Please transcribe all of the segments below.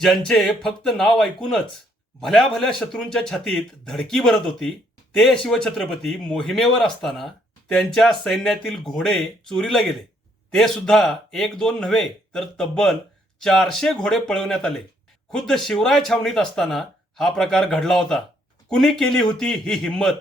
ज्यांचे फक्त नाव ऐकूनच भल्या भल्या शत्रूंच्या छातीत धडकी भरत होती ते शिवछत्रपती मोहिमेवर असताना त्यांच्या सैन्यातील घोडे चोरीला गेले. ते सुद्धा एक दोन नव्हे तर तब्बल चारशे घोडे पळवण्यात आले. खुद्द शिवराय छावणीत असताना हा प्रकार घडला होता. कुणी केली होती ही हिंमत?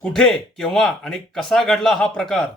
कुठे केव्हा आणि कसा घडला हा प्रकार?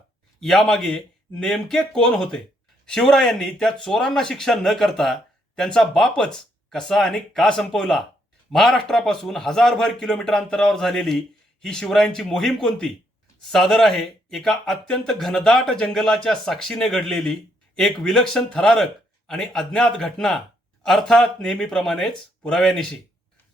यामागे नेमके कोण होते? शिवरायांनी त्या चोरांना शिक्षा न करता त्यांचा बापच कसा आणि का संपवला? महाराष्ट्रापासून हजारभर किलोमीटर अंतरावर झालेली ही शिवरायांची मोहीम कोणती? सादर आहे एका अत्यंत घनदाट जंगलाच्या साक्षीने घडलेली एक विलक्षण थरारक आणि अज्ञात घटना अर्थात नेहमीप्रमाणेच पुराव्यानिशी.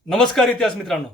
नमस्कार इतिहास मित्रांनो.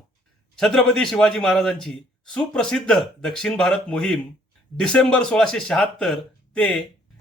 छत्रपती शिवाजी महाराजांची सुप्रसिद्ध दक्षिण भारत मोहीम डिसेंबर सोळाशे शहात्तर ते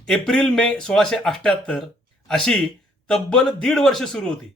एप्रिल मे सोळाशे अठ्ठ्याहत्तर अशी तब्बल दीड वर्ष सुरू होती.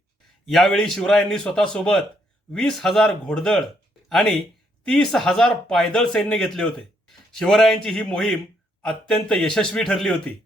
यावेळी शिवरायांनी स्वतःसोबत वीस हजार घोडदळ आणि तीस हजार पायदळ सैन्य घेतले होते. शिवरायांची ही मोहीम अत्यंत यशस्वी ठरली होती.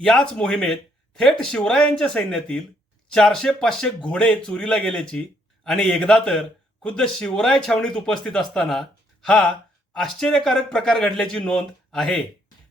याच मोहिमेत थेट शिवरायांच्या सैन्यातील चारशे पाचशे घोडे चोरीला गेल्याची आणि एकदा तर खुद्द शिवराय छावणीत उपस्थित असताना हा आश्चर्यकारक प्रकार घडल्याची नोंद आहे.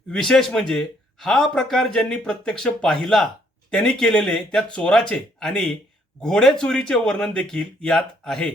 विशेष म्हणजे हा प्रकार ज्यांनी प्रत्यक्ष पाहिला त्यांनी केलेले त्या चोराचे आणि घोडेचोरीचे वर्णन देखील यात आहे.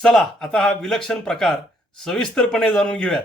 चला आता हा विलक्षण प्रकार सविस्तरपणे जाणून घेऊयात.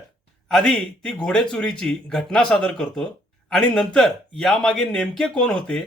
आधी ती घोडेचोरीची घटना सादर करतो आणि नंतर यामागे नेमके कोण होते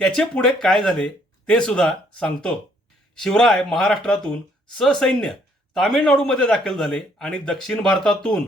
त्याचे पुढे काय झाले ते सुद्धा सांगतो. शिवराय महाराष्ट्रातून ससैन्य तामिळनाडूमध्ये दाखल झाले आणि दक्षिण भारतातून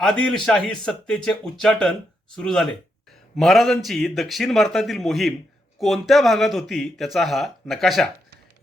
आदिलशाही सत्तेचे उच्चाटन सुरू झाले. महाराजांची दक्षिण भारतातील मोहीम कोणत्या भागात होती त्याचा हा नकाशा.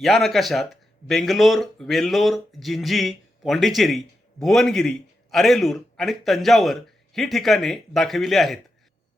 या नकाशात बेंगलोर वेल्लोर जिंजी पॉंडिचेरी भुवनगिरी अरेलूर आणि तंजावर ही ठिकाणे दाखविली आहेत.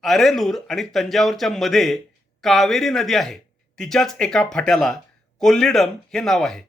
अरेलूर आणि तंजावरच्या मध्ये कावेरी नदी आहे. तिच्याच एका फाट्याला कोल्लिडम हे नाव आहे.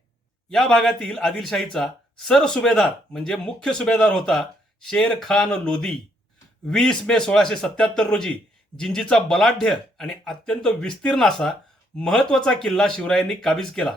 या भागातील आदिलशाहीचा सर सुभेदार म्हणजे मुख्य सुभेदार होता शेर खान लोदी वीस मे सोळाशे सत्याहत्तर रोजी जिंजीचा बलाढ्य आणि अत्यंत विस्तीर्ण असा महत्त्वाचा किल्ला शिवरायांनी काबीज केला.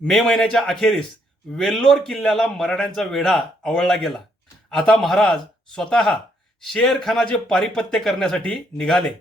मे महिन्याच्या अखेरीस वेल्लोर किल्ल्याला मराठ्यांचा वेढा आवळला गेला. आता महाराज स्वतः शेरखानाचे पारिपत्य करण्यासाठी निघाले.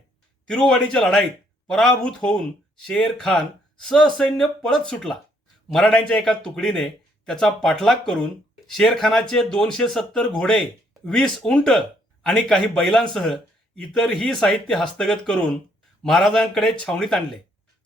तिरुवाडीच्या लढाईत पराभूत होऊन शेर खान ससैन्य पळत सुटला. मराठ्यांच्या एका तुकडीने त्याचा पाठलाग करून शेरखानाचे दोनशे सत्तर घोडे वीस उंट आणि काही बैलांसह इतरही साहित्य हस्तगत करून महाराजांकडे छावणीत आणले.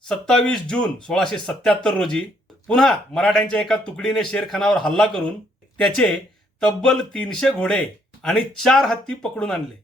सत्तावीस जून सोळाशे सत्याहत्तर रोजी पुन्हा मराठ्यांच्या एका तुकडीने शेरखानावर हल्ला करून त्याचे तब्बल तीनशे घोडे आणि चार हत्ती पकडून आणले.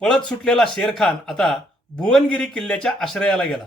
पळत सुटलेला शेरखान आता भुवनगिरी किल्ल्याच्या आश्रयाला गेला.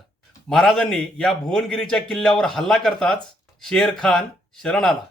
महाराजांनी या भुवनगिरीच्या किल्ल्यावर हल्ला करताच शेरखान शरण आला.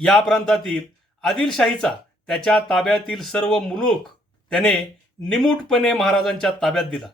या प्रांतातील आदिलशाहीचा त्याच्या ताब्यातील सर्व मुलूक त्याने निमूटपणे महाराजांच्या ताब्यात दिला.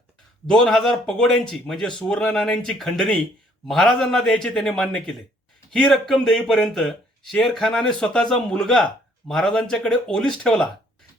दोन हजार पगोड्यांची म्हणजे सुवर्ण नाण्यांची खंडणी महाराजांना द्यायचे त्याने मान्य केले. ही रक्कम देईपर्यंत शेरखानाने स्वतःचा मुलगा महाराजांच्याकडे ओलीस ठेवला.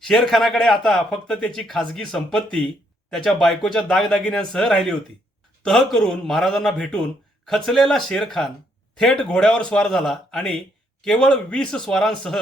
शेरखानाकडे आता फक्त त्याची खासगी संपत्ती त्याच्या बायकोच्या दागदागिन्यांसह राहिली होती. तह करून महाराजांना भेटून खचलेला शेरखान थेट घोड्यावर स्वार झाला आणि केवळ वीस स्वारांसह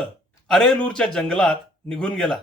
अरेलूरच्या जंगलात निघून गेला.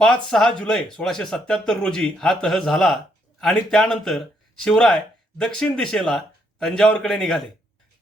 पाच सहा जुलै सोळाशे सत्याहत्तर रोजी हा तह झाला आणि त्यानंतर शिवराय दक्षिण दिशेला तंजावरकडे निघाले.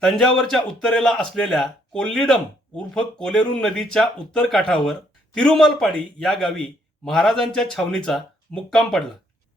तंजावरच्या उत्तरेला असलेल्या कोल्लिडम उर्फ कोलेरून नदीच्या उत्तर काठावर तिरुमलपाडी या गावी महाराजांच्या छावणीचा मुक्काम पडला.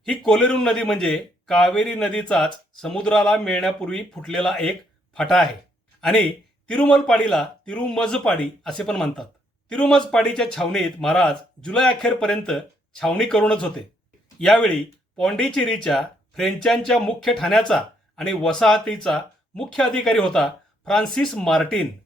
ही कोलेरून नदी म्हणजे कावेरी नदीचाच समुद्राला मिळण्यापूर्वी फुटलेला एक फाटा आहे आणि तिरुमलपाडीला तिरुमजपाडी असे पण म्हणतात. तिरुमजपाडीच्या छावणीत महाराज जुलै अखेरपर्यंत छावणी करूनच होते. यावेळी पॉंडिचेरीच्या फ्रेंचांच्या मुख्य ठाण्याचा आणि वसाहतीचा मुख्य अधिकारी होता फ्रान्सिस मार्टिन.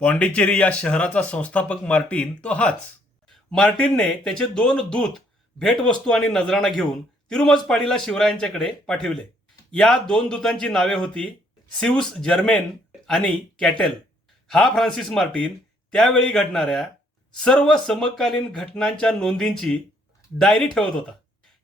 पॉंडिचेरी या शहराचा संस्थापक मार्टिन तो हाच. मार्टिनने त्याचे दोन दूत भेटवस्तू आणि नजराणा घेऊन तिरुमजपाडीला शिवरायांच्याकडे पाठविले. या दोन दूतांची नावे होती सिउस जर्मेन आणि कॅटेल. हा फ्रान्सिस मार्टिन त्यावेळी घडणाऱ्या सर्व समकालीन घटनांच्या नोंदींची डायरी ठेवत होता.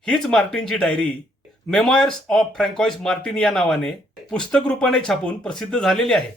हीच मार्टिनची diary memoirs of Francois Martin या नावाने पुस्तक रूपाने छापून प्रसिद्ध झालेले आहे.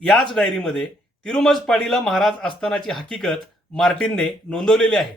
याच डायरीमध्ये तिरुमजपाडीला महाराज असतानाची हकीकत मार्टिनने नोंदवलेली आहे.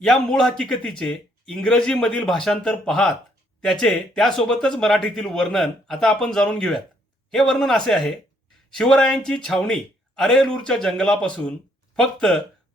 या मूळ हकीकतीचे इंग्रजीमधील भाषांतर पाहात त्याचे त्यासोबतच मराठीतील वर्णन आता आपण जाणून घेऊयात. हे वर्णन असे आहे शिवरायांची छावणी अरेलूरच्या जंगलापासून फक्त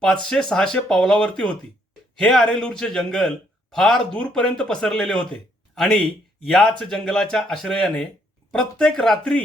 पाचशे सहाशे पावलावरती होती. हे अरेलूरचे जंगल फार दूरपर्यंत पसरलेले होते आणि याच जंगलाच्या आश्रयाने प्रत्येक रात्री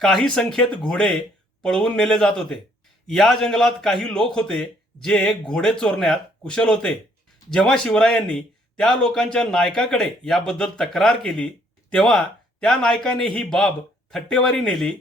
काही संख्येत घोडे पळवून नेले जात होते. या जंगलात काही लोक होते जे घोडे चोरण्यात कुशल होते. जेव्हा शिवरायांनी त्या लोकांच्या नायकाकडे याबद्दल तक्रार केली तेव्हा त्या नायकाने ही बाब थट्टेवारी नेली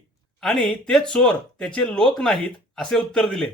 आणि ते चोर त्याचे लोक नाहीत असे उत्तर दिले.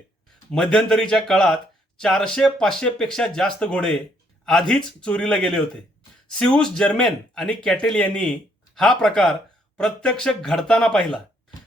मध्यंतरीच्या काळात चारशे पाचशे पेक्षा जास्त घोडे आधीच चोरीला गेले होते. सिऊस जर्मेन आणि कॅटेल यांनी हा प्रकार प्रत्यक्ष घडताना पाहिला.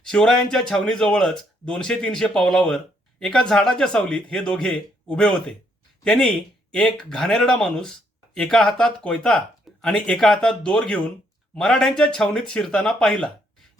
शिवरायांच्या छावणीजवळच दोनशे तीनशे पावलावर एका झाडाच्या सावलीत हे दोघे उभे होते. त्यांनी एक घाणेरडा माणूस एका हातात कोयता आणि एका हातात दोर घेऊन मराठ्यांच्या छावणीत शिरताना पाहिला.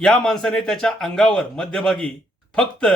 या माणसाने त्याच्या अंगावर मध्यभागी फक्त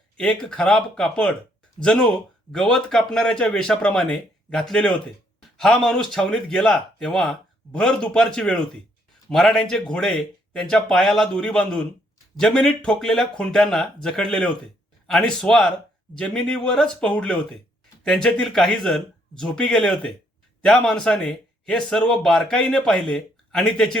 एक खराब कापड जणू गवत कापणाऱ्याच्या वेशाप्रमाणे घातलेले होते. हा माणूस छावणीत गेला तेव्हा भर दुपारची वेळ होती. मराठ्यांचे घोडे त्यांच्या पायाला दोरी बांधून जमिनीत ठोकलेल्या खुंट्यांना जखडलेले होते आणि स्वार जमिनीवरच पहुडले होते. त्यांच्यातील काही जण झोपी गेले होते. त्या माणसाने हे सर्व बारकाईने पाहिले आणि त्याची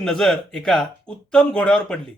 नजर एका उत्तम घोड्यावर पडली.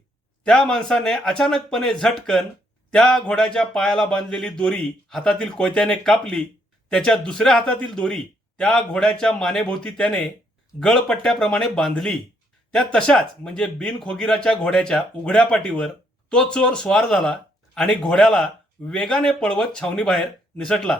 त्या माणसाने अचानकपणे झटकन त्या घोड्याच्या पायाला बांधलेली दोरी हातातील कोयत्याने कापली. त्याच्या दुसऱ्या हातातील दोरी त्या घोड्याच्या मानेभोवती त्याने गळपट्ट्याप्रमाणे बांधली. त्या तशाच म्हणजे बिनखोगिराच्या घोड्याच्या उघड्या पाठीवर तो चोर स्वार झाला आणि घोड्याला वेगाने पळवत छावणीबाहेर निसटला.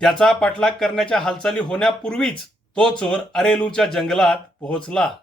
त्याचा पाठलाग करण्याच्या हालचाली होण्यापूर्वीच तो चोर अरेलूच्या जंगलात पोहोचला.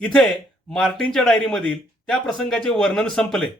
इथे मार्टिनच्या डायरीमधील त्या प्रसंगाचे वर्णन संपले.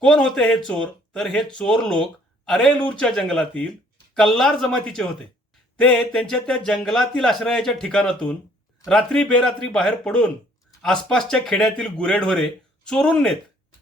कोण होते हे चोर? तर हे चोर लोक अरेलूरच्या जंगलातील कल्लार जमातीचे होते. ते त्यांच्या त्या जंगलातील आश्रयाच्या ठिकाणातून रात्री बेरात्री बाहेर पडून आसपासच्या खेड्यातील गुरेढोरे चोरून नेत.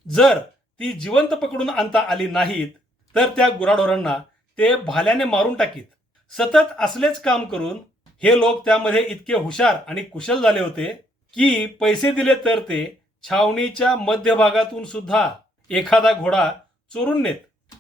जर ती जिवंत पकडून आणता आली नाहीत तर त्या गुराढोरांना ते भाल्याने मारून टाकीत. सतत असलेच काम करून हे लोक त्यामध्ये इतके हुशार आणि कुशल झाले होते की पैसे दिले तर ते छावणीच्या मध्यभागातून सुद्धा एखादा घोडा चोरून नेत.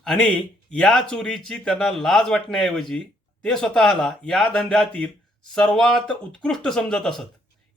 आणि या चोरीची त्यांना लाज वाटण्याऐवजी ते स्वतःला या धंद्यातील सर्वात उत्कृष्ट समजत असत.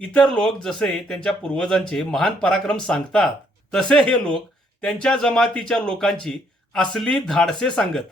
इतर लोक जसे त्यांच्या पूर्वजांचे महान पराक्रम सांगतात तसे हे लोक त्यांच्या जमातीच्या लोकांची असली धाडसे सांगत.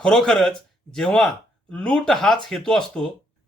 खरोखरच जेव्हा लूट हाच हेतू असतो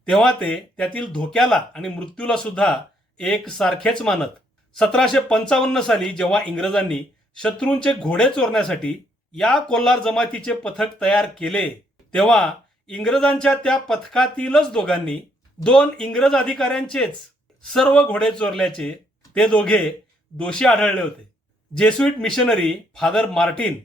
तेव्हा ते त्यातील धोक्याला आणि मृत्यूला सुद्धा एक सारखेच मानत. सतराशे पंचावन्न साली जेव्हा इंग्रजांनी शत्रूंचे घोडे चोरण्यासाठी या कोल्हार जमातीचे पथक तयार केले तेव्हा इंग्रजांच्या त्या पथकातीलच दोघांनी दोन इंग्रज अधिकाऱ्यांचेच सर्व घोडे चोरल्याचे ते दोघे दोषी आढळले होते. जेसुईट मिशनरी फादर मार्टिन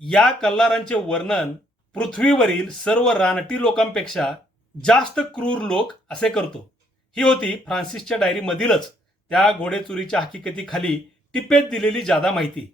या कल्लारांचे वर्णन पृथ्वीवरील सर्व रानटी लोकांपेक्षा जास्त क्रूर लोक असे करतो. ही होती फ्रान्सिसच्या डायरीमधीलच त्या घोडेचोरीच्या हकीकतीखाली टिपेत दिलेली जादा माहिती.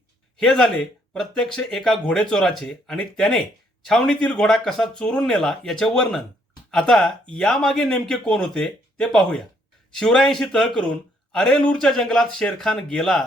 हे झाले प्रत्यक्ष एका घोडेचोराचे आणि त्याने छावणीतील घोडा कसा चोरून नेला याचे वर्णन. आता यामागे नेमके कोण होते ते पाहूया. शिवरायांशी तह करून अरेलूरच्या जंगलात शेरखान गेला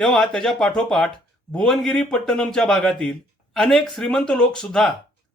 तेव्हा त्याच्या पाठोपाठ भुवनगिरी पट्टणमच्या भागातील अनेक श्रीमंत लोक सुद्धा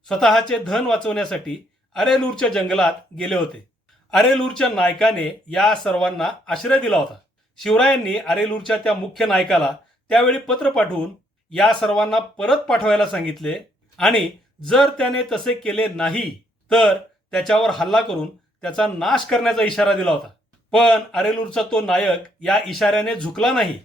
स्वतःचे धन वाचवण्यासाठी अरेलूरच्या जंगलात गेले होते. अरेलूरच्या नायकाने या सर्वांना आश्रय दिला होता. शिवरायांनी अरेलूरच्या त्या मुख्य नायकाला त्यावेळी पत्र पाठवून या सर्वांना परत पाठवायला सांगितले आणि जर त्याने तसे केले नाही तर त्याच्यावर हल्ला करून त्याचा नाश करण्याचा इशारा दिला होता. पण अरेलूरचा तो नायक या इशाऱ्याने झुकला नाही.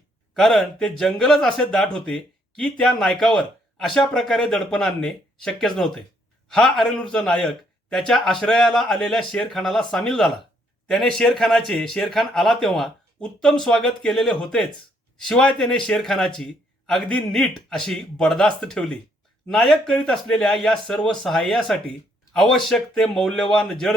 कारण ते जंगलच असे दाट होते की त्या नायकावर अशा प्रकारे दडपण आणणे शक्यच नव्हते. हा अरेलूरचा नायक त्याच्या आश्रयाला आलेल्या शेरखानाला सामील झाला. त्याने शेरखानाचे शेरखान आला तेव्हा उत्तम स्वागत केलेले होतेच. शिवाय त्याने शेरखानाची अगदी नीट अशी बडदास्त ठेवली. नायक करीत असलेल्या या सर्व सहाय्यासाठी आवश्यक ते मौल्यवान जड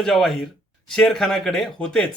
जवाहीर शेरखानाकडे होतेच.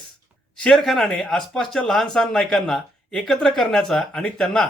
शेरखानाने आसपासच्या लहान सहान नायकांना एकत्र करण्याचा आणि त्यांना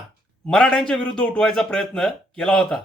मराठ्यांच्या विरुद्ध उठवायचा प्रयत्न केला होता.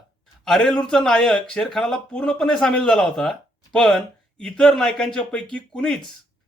अरेलूरचा नायक शेरखानाला पूर्णपणे सामील झाला होता पण इतर नायकांच्या पैकी कुणीच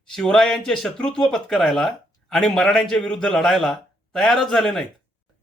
शिवरायांचे शत्रुत्व पत्करायला आणि मराठ्यांच्या विरुद्ध लढायला तयारच झाले नाहीत.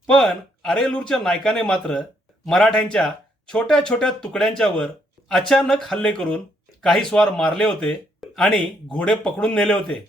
पण अरेलूरच्या नायकाने मात्र मराठ्यांच्या छोट्या छोट्या तुकड्यांच्यावर अचानक हल्ले करून काही स्वार मारले होते आणि घोडे पकडून नेले होते.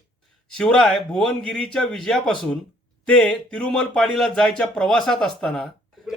शिवराय भुवनगिरीच्या विजयापासून ते तिरुमलपाडीला जायच्या प्रवासात असताना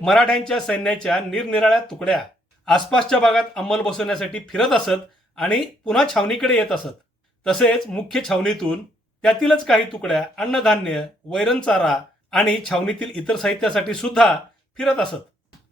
मराठ्यांच्या सैन्याच्या निरनिराळ्या तुकड्या आसपासच्या भागात अंमल बसवण्यासाठी फिरत असत आणि पुन्हा छावणीकडे येत असत. तसेच मुख्य छावणीतून त्यातीलच काही तुकड्या अन्नधान्य वैरण चारा आणि छावणीतील इतर साहित्यासाठी सुद्धा फिरत असत.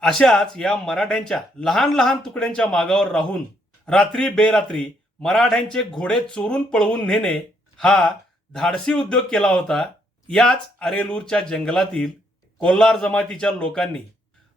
अशाच या मराठ्यांच्या लहान लहान तुकड्यांच्या मागावर राहून रात्री बेरात्री मराठ्यांचे घोडे चोरून पळवून नेणे हा धाडसी उद्योग केला होता. याच अरेलूरच्या जंगलातील कोल्हार जमातीच्या लोकांनी.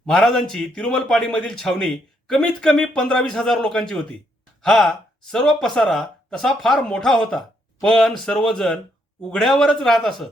महाराजांची तिरुमलपाडीमधील छावणी कमीत कमी पंधरा वीस हजार लोकांची होती. हा सर्व पसारा तसा फार मोठा होता. पण सर्वजण उघड्यावरच राहत असत.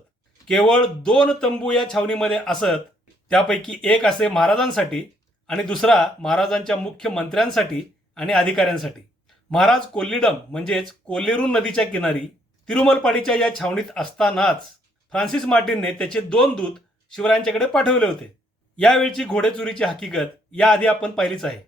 केवळ दोन तंबू या छावणीमध्ये असत त्यापैकी एक असे महाराजांसाठी आणि दुसरा महाराजांच्या मुख्य मंत्र्यांसाठी आणि अधिकाऱ्यांसाठी. महाराज कोल्लीडम म्हणजेच कोल्लेरू नदीच्या किनारी तिरुमलपाडीच्या या छावणीत असतानाच फ्रान्सिस मार्टिनने त्याचे दोन दूत शिवरायांच्याकडे पाठवले होते. यावेळची घोडेचोरीची हकीकत याआधी आपण पाहिलीच आहे.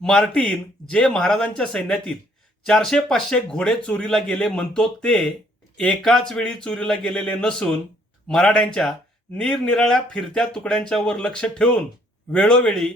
मार्टिन जे महाराजांच्या सैन्यातील चारशे पाचशे घोडे चोरीला गेले म्हणतो ते एकाच वेळी चोरीला गेलेले नसून मराठ्यांच्या निरनिराळ्या फिरत्या तुकड्यांच्यावर लक्ष ठेवून वेळोवेळी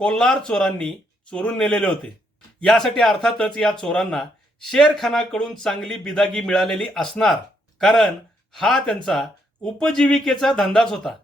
कोल्हार चोरांनी चोरून नेलेले होते. यासाठी अर्थातच या चोरांना शेरखानाकडून चांगली बिदागी मिळालेली असणार कारण हा त्यांचा उपजीविकेचा धंदाच होता.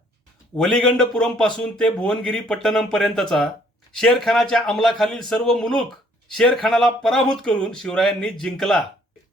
वलिगंडपुरमपासून ते भुवनगिरी पट्टणमपर्यंतचा शेरखानाच्या अंमलाखालील सर्व मुलूक शेरखानाला पराभूत करून शिवरायांनी जिंकला.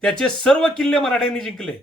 त्याचे सर्व किल्ले मराठ्यांनी जिंकले.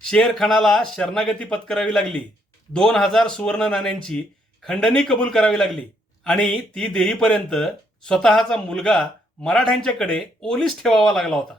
शेरखानाला शरणागती पत्करावी लागली. दोन हजार सुवर्ण नाण्यांची खंडणी कबूल करावी लागली. आणि ती देईपर्यंत स्वतःचा मुलगा मराठ्यांच्याकडे ओलीस ठेवावा लागला होता.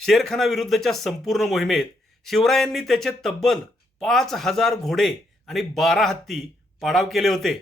शेरखानाविरुद्धच्या संपूर्ण मोहिमेत शिवरायांनी त्याचे तब्बल पाच हजार घोडे आणि बारा हत्ती पाडाव केले होते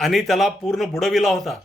आणि त्याला पूर्ण बुडविला होता.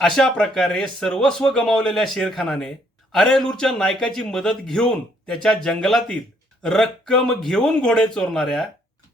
अशा प्रकारे सर्वस्व गमावलेल्या शेरखानाने अरेलूरच्या नायकाची मदत घेऊन त्याच्या जंगलातील रक्कम घेऊन घोडे चोरणाऱ्या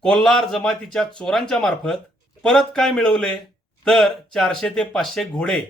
कोल्हार जमातीच्या चोरांच्या मार्फत परत काय मिळवले? तर चारशे ते पाचशे घोडे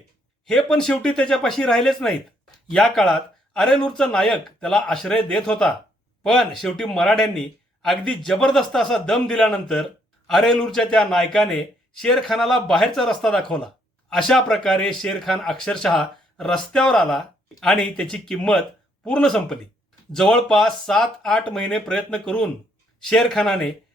हे पण शेवटी त्याच्यापाशी राहिलेच नाहीत. या काळात अरेलूरचा नायक त्याला आश्रय देत होता. पण शेवटी मराठ्यांनी अगदी जबरदस्त असा दम दिल्यानंतर अरेलूरच्या त्या नायकाने शेरखानाला बाहेरचा रस्ता दाखवला. अशा प्रकारे शेरखान अक्षरशः रस्त्यावर आला आणि त्याची किंमत पूर्ण संपली. जवळपास सात आठ महिने प्रयत्न करून शेरखानाने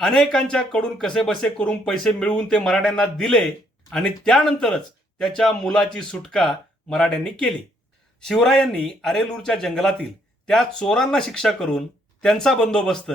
अनेकांच्या कडून कसे बसे करून पैसे मिळवून ते मराठ्यांना दिले आणि त्यानंतरच त्याच्या मुलाची सुटका मराठ्यांनी केली. शिवरायांनी अरेलूरच्या जंगलातील त्या चोरांना शिक्षा करून त्यांचा बंदोबस्त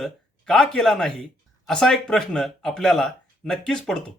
का केला नाही असा एक प्रश्न आपल्याला नक्कीच पडतो.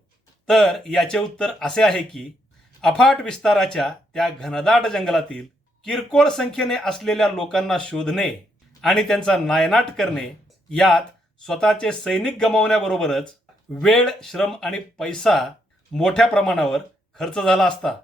तर याचे उत्तर असे आहे की अफाट विस्ताराच्या त्या घनदाट जंगलातील किरकोळ संख्येने असलेल्या लोकांना शोधणे आणि त्यांचा नायनाट करणे यात स्वतःचे सैनिक गमावण्याबरोबरच वेळ श्रम आणि पैसा मोठ्या प्रमाणावर खर्च झाला असता.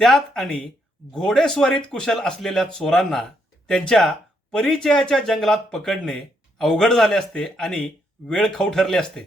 त्यात आणि घोडेस्वारीत कुशल असलेल्या चोरांना त्यांच्या परिचयाच्या जंगलात पकडणे अवघड झाले असते आणि वेळ खाऊ ठरले असते.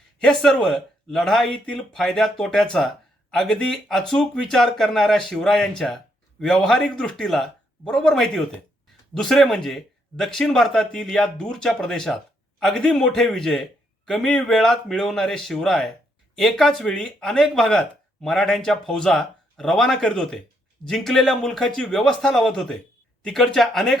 हे सर्व लढाईतील फायद्या तोट्याचा अगदी अचूक विचार करणाऱ्या शिवरायांच्या व्यावहारिक दृष्टीला बरोबर माहिती होते. दुसरे म्हणजे दक्षिण भारतातील या दूरच्या प्रदेशात अगदी मोठे विजय कमी वेळात मिळवणारे शिवराय एकाच वेळी अनेक भागात मराठ्यांच्या फौजा रवाना करीत होते. जिंकलेल्या मुलखाची व्यवस्था लावत होते. तिकडच्या अनेक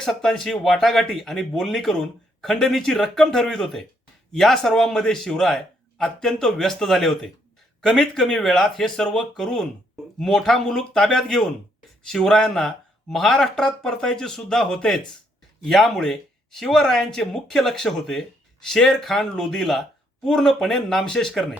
सत्तांशी वाटाघाटी आणि बोलणी करून खंडणीची रक्कम ठरवित होते. या सर्वांमध्ये शिवराय अत्यंत व्यस्त झाले होते. कमीत कमी वेळात हे सर्व करून मोठा मुलूक ताब्यात घेऊन शिवरायांना महाराष्ट्रात परतायचे सुद्धा होतेच. यामुळे शिवरायांचे मुख्य लक्ष होते शेर खान लोदीला पूर्णपणे नामशेष करणे.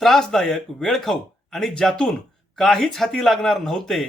त्रासदायक वेळखाऊ आणि ज्यातून काहीच हाती लागणार नव्हते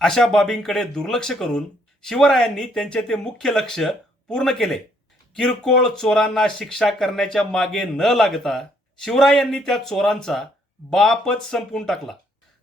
अशा बाबींकडे दुर्लक्ष करून शिवरायांनी त्यांचे ते मुख्य लक्ष पूर्ण केले. किरकोळ चोरांना शिक्षा करण्याच्या मागे न लागता शिवरायांनी त्या चोरांचा बापच संपवून टाकला.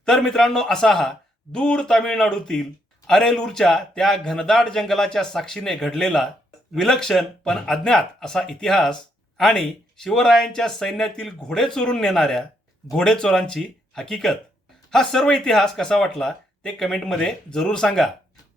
तर मित्रांनो असा हा दूर तामिळनाडूतील अरेलूरच्या त्या घनदाट जंगलाच्या साक्षीने घडलेला विलक्षण पण अज्ञात असा इतिहास आणि शिवरायांच्या सैन्यातील घोडे चोरून नेणाऱ्या घोडेचोरांची हकीकत. हा सर्व इतिहास कसा वाटला ते कमेंटमध्ये जरूर सांगा.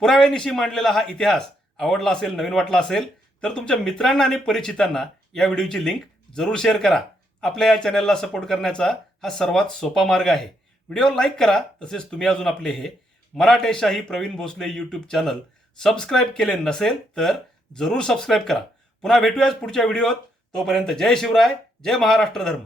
पुराव्यानिशी मांडलेला हा इतिहास आवडला असेल नवीन वाटला असेल तर तुमच्या मित्रांना आणि परिचितांना या व्हिडिओची लिंक जरूर शेअर करा. आपल्या या चॅनलला सपोर्ट करण्याचा हा सर्वात सोपा मार्ग आहे. व्हिडिओ लाईक करा तसेच तुम्ही अजून आपले हे Maratheshahi Pravin Bhosale YouTube channel subscribe केले नसेल तर जरूर सबस्क्राईब करा. पुन्हा भेटूयाच पुढच्या व्हिडिओत. तोपर्यंत जय शिवराय जय महाराष्ट्र धर्म.